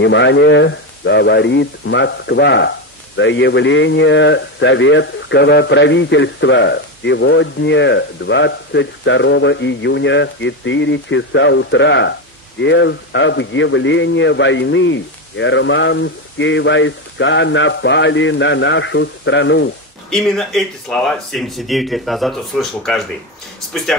Внимание, говорит Москва. Заявление советского правительства. Сегодня, 22 июня, 4 часа утра, без объявления войны, германские войска напали на нашу страну. Именно эти слова 79 лет назад услышал каждый. Спустя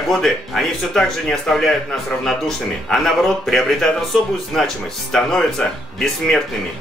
годы они все так же не оставляют нас равнодушными, а наоборот приобретают особую значимость, становятся бессмертными.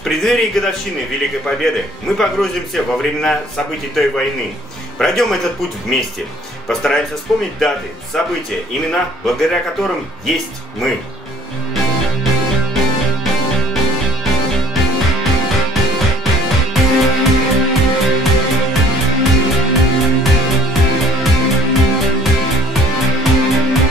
В преддверии годовщины Великой Победы мы погрузимся во времена событий той войны. Пройдем этот путь вместе. Постараемся вспомнить даты, события, имена, благодаря которым есть мы.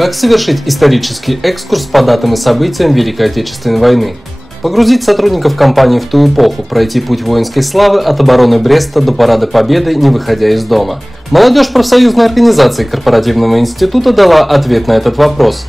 Как совершить исторический экскурс по датам и событиям Великой Отечественной войны? Погрузить сотрудников компании в ту эпоху, пройти путь воинской славы от обороны Бреста до Парада Победы, не выходя из дома. Молодежь профсоюзной организации Корпоративного института дала ответ на этот вопрос.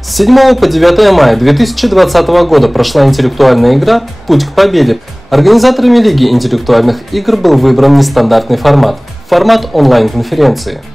С 7 по 9 мая 2020 года прошла интеллектуальная игра «Путь к победе». Организаторами Лиги интеллектуальных игр был выбран нестандартный формат – формат онлайн-конференции –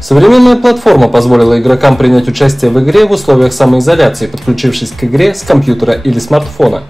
Современная платформа позволила игрокам принять участие в игре в условиях самоизоляции, подключившись к игре с компьютера или смартфона.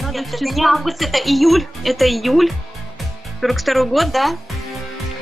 Это не август, это июль. Это июль. 42 год, да?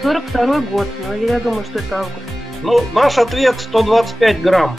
42 год, но я думаю, что это август. Ну, наш ответ 125 грамм.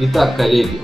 Итак, коллеги,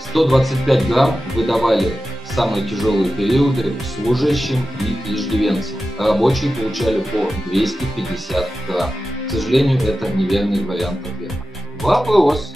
125 грамм выдавали в самые тяжелые периоды служащим и иждивенцам. Рабочие получали по 250 грамм. К сожалению, это неверный вариант ответа. Вопрос.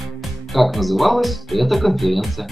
Как называлась эта конференция?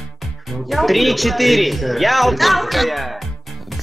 Три-четыре. Ялтинская.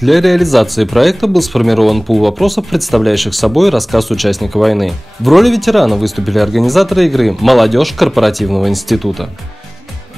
Для реализации проекта был сформирован пул вопросов, представляющих собой рассказ участника войны. В роли ветерана выступили организаторы игры «Молодежь корпоративного института».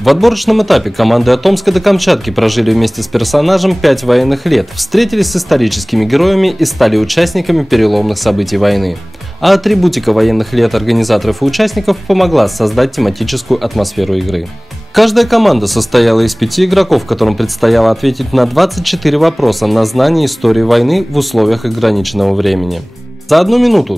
В отборочном этапе команды от Томска до Камчатки прожили вместе с персонажем 5 военных лет, встретились с историческими героями и стали участниками переломных событий войны а атрибутика военных лет организаторов и участников помогла создать тематическую атмосферу игры. Каждая команда состояла из пяти игроков, которым предстояло ответить на 24 вопроса на знание истории войны в условиях ограниченного времени. За одну минуту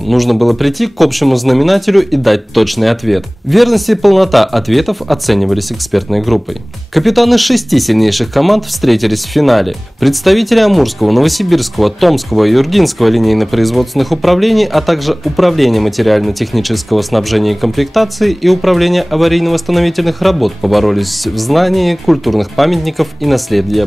нужно было прийти к общему знаменателю и дать точный ответ. Верность и полнота ответов оценивались экспертной группой. Капитаны шести сильнейших команд встретились в финале. Представители Амурского, Новосибирского, Томского и Юргинского линейно-производственных управлений, а также Управления материально-технического снабжения и комплектации и Управления аварийно-восстановительных работ поборолись в знании культурных памятников и наследия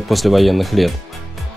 послевоенных лет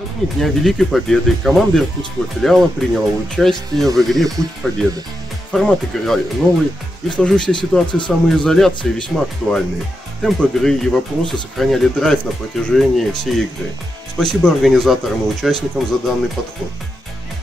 накануне Дня Великой Победы команда иркутского филиала приняла участие в игре «Путь победы». Формат игры новый и в сложившейся ситуации самоизоляции весьма актуальный. Темп игры и вопросы сохраняли драйв на протяжении всей игры. Спасибо организаторам и участникам за данный подход.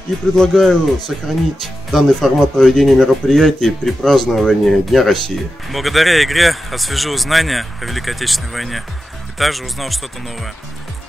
И предлагаю сохранить данный формат проведения мероприятий при праздновании Дня России. Благодаря игре освежил знания о Великой Отечественной войне и также узнал что-то новое.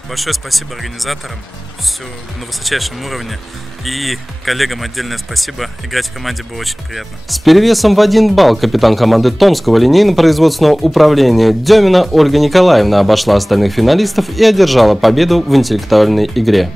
Большое спасибо организаторам, все на высочайшем уровне. И коллегам отдельное спасибо. Играть в команде было очень приятно. С перевесом в один балл капитан команды Томского линейно-производственного управления Демина Ольга Николаевна обошла остальных финалистов и одержала победу в интеллектуальной игре.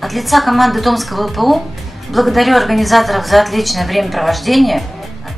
От лица команды Томского ВПУ благодарю организаторов за отличное времяпровождение.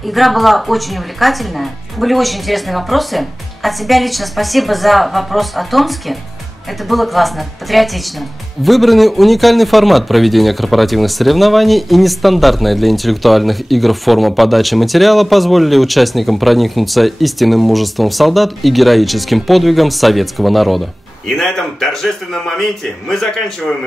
Игра была очень увлекательная. Были очень интересные вопросы. От себя лично спасибо за вопрос о Томске. Это было классно, патриотично. Выбранный уникальный формат проведения корпоративных соревнований и нестандартная для интеллектуальных игр форма подачи материала позволили участникам проникнуться истинным мужеством солдат и героическим подвигом советского народа. И на этом торжественном моменте мы заканчиваем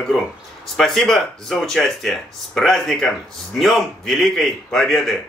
игру. Спасибо за участие. С праздником, с Днем Великой Победы!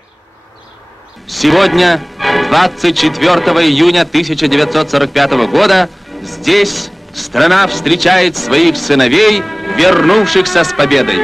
Сегодня, 24 июня 1945 года, здесь страна встречает своих сыновей, вернувшихся с победой.